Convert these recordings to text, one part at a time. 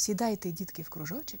Сідайте, дітки, в кружочок.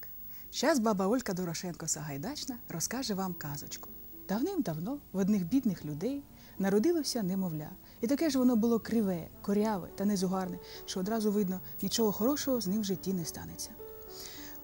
Щас баба Олька Дорошенко Сагайдачна розкаже вам казочку. Давним-давно в одних бідних людей народилося немовля. І таке ж воно було криве, коряве та незугарне, що одразу видно, нічого хорошого з ним в житті не станеться.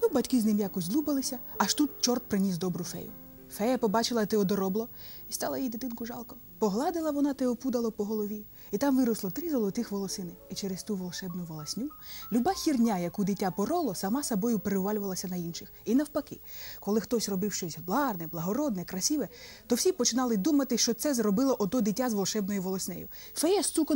Ну, батьки з ним якось злубалися, аж тут чорт приніс добру фею. Фея побачила Теодоробло і стала їй дитинку жалко. Погладила вона Теопудало по голові, і там виросло три золотих волосини. І через ту волшебну волосню люба хірня, яку дитя пороло, сама собою перевалювалася на інших. І навпаки, коли хтось робив щось гарне, благородне, красиве, то всі починали думати, що це зробило ото дитя з волшебною волоснею. Фея суко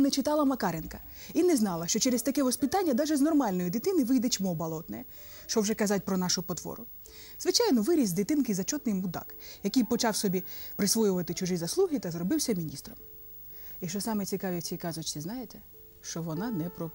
не читала Макаренка і не знала, що через таке воспитання навіть з нормальної дитини вийде чмо болотне. Що вже казати про нашу потвору. Звичайно, виріс з дитинки зачотний мудак, який почав собі присвоювати чужі заслуги та зробився міністром. І що саме цікаве в цій казочці, знаєте? Що вона не про.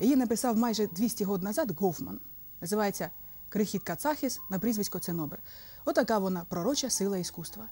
Її написав майже 200 років назад Гофман. Називається Крихіт Кацахіс на прізвисько Ценобер. Отака вона пророча сила іскусства.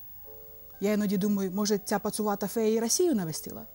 Я іноді думаю, може, ця пацувата фея і Росію навестила?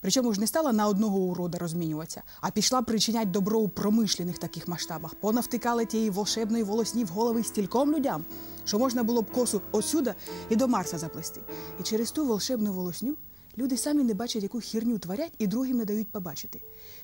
Причому ж не стала на одного урода розмінюватися, а пішла причинять добро у промишлених таких масштабах. Понавтикали тієї волшебної волосні в голови стільком людям, що можна було б косу отсюда і до Марса заплести. І через ту волшебну волосню люди самі не бачать, яку хірню творять, і другим не дають побачити.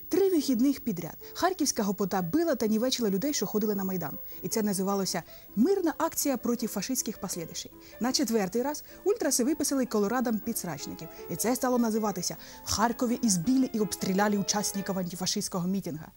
Три вихідних підряд харківська гопота била та нівечила людей, що ходили на майдан. І це називалося мирна акція проти фашистських послідишей. На четвертий раз ультраси виписали колорадам підсрачників, і це стало називатися Харкові ізбили і обстріляли учасників антифашистського мітинга.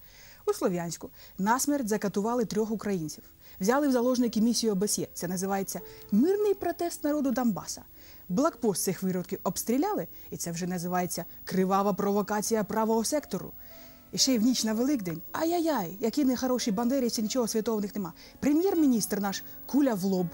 У Слов'янську насмерть закатували трьох українців. Взяли в заложники місію ОБСЄ. Це називається мирний протест народу Донбаса. Блокпост цих виродків обстріляли, і це вже називається кривава провокація правого сектору. І ще й в ніч на Великдень. Ай-яй-яй, які нехороші бандерівці, нічого святого в них нема. Прем'єр-міністр наш куля в лоб,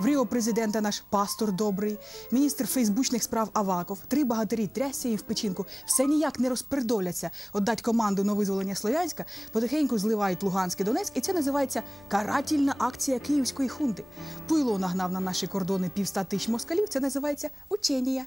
в Ріо президента наш пастор добрий, міністр фейсбучних справ Аваков, три багатирі трясся їм в печінку, все ніяк не розпердоляться, отдать команду на визволення Слов'янська, потихеньку зливають Луганськ і Донецьк, і це називається карательна акція київської хунти. Пуйло нагнав на наші кордони півста тисяч москалів, це називається ученія.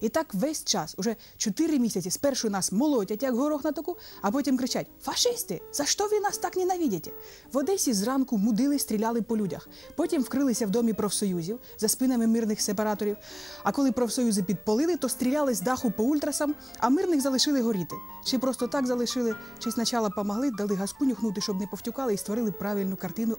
І так весь час, уже чотири місяці, спершу нас молотять, як горох на току, а потім кричать: Фашисти! За що ви нас так ненавидите? В Одесі зранку мудили, стріляли по людях. Потім вкрилися в домі профсоюзів за спинами мирних сепараторів. А коли профсоюзи підпалили, то стріляли з даху по ультрасам, а мирних залишили горіти. Чи просто так залишили, чи спочатку помогли, дали газку нюхнути, щоб не повтюкали, і створили правильну картину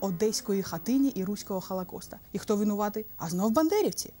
одеської хатині і руського холокоста. І хто винуватий? А знов бандерівці.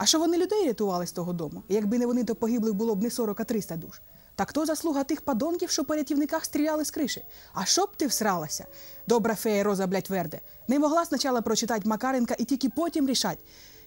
А що вони людей рятували з того дому? Якби не вони, то погиблих було б не 40, а 300 душ. Так хто заслуга тих падонків, що по рятівниках стріляли з криші? А що б ти всралася? Добра фея Роза, блядь, верде. Не могла спочатку прочитати Макаренка і тільки потім рішать,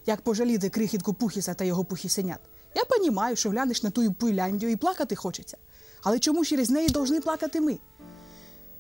як пожаліти крихітку Пухіса та його пухісенят. Я понімаю, що глянеш на тую Пуйляндію і плакати хочеться. Але чому через неї должны плакати ми?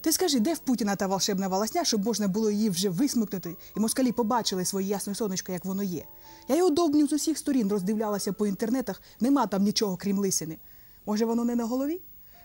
Ти скажи, де в Путіна та волшебна волосня, щоб можна було її вже висмикнути, і москалі побачили своє ясне сонечко, як воно є. Я його довбню з усіх сторін роздивлялася по інтернетах, нема там нічого, крім лисини. Може, воно не на голові?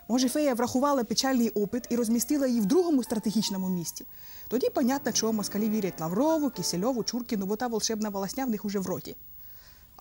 Може, фея врахувала печальний опит і розмістила її в другому стратегічному місці. Тоді, понятно, чого москалі вірять Лаврову, Кисельову, Чуркіну, бо та волшебна волосня в них уже в роті.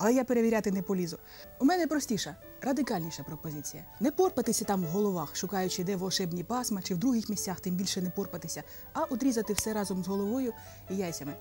Але я перевіряти не полізу. У мене простіша, радикальніша пропозиція. Не порпатися там в головах, шукаючи, де волшебні пасма, чи в других місцях, тим більше не порпатися, а одрізати все разом з головою і яйцями.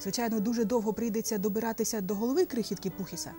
Звичайно, дуже довго прийдеться добиратися до голови крихітки Пухіса.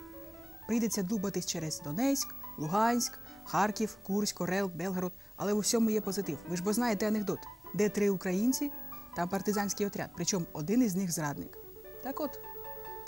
Прийдеться дубатись через Донецьк, Луганськ, Харків, Курськ, Орел, Белгород. Але у всьому є позитив. Ви ж бо знаєте анекдот, де три українці, там партизанський отряд, причому один із них зрадник. Так от.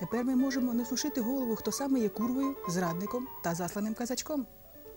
Тепер ми можемо не сушити голову, хто саме є курвою, зрадником та засланим казачком.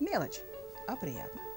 Мелоч, а приємно.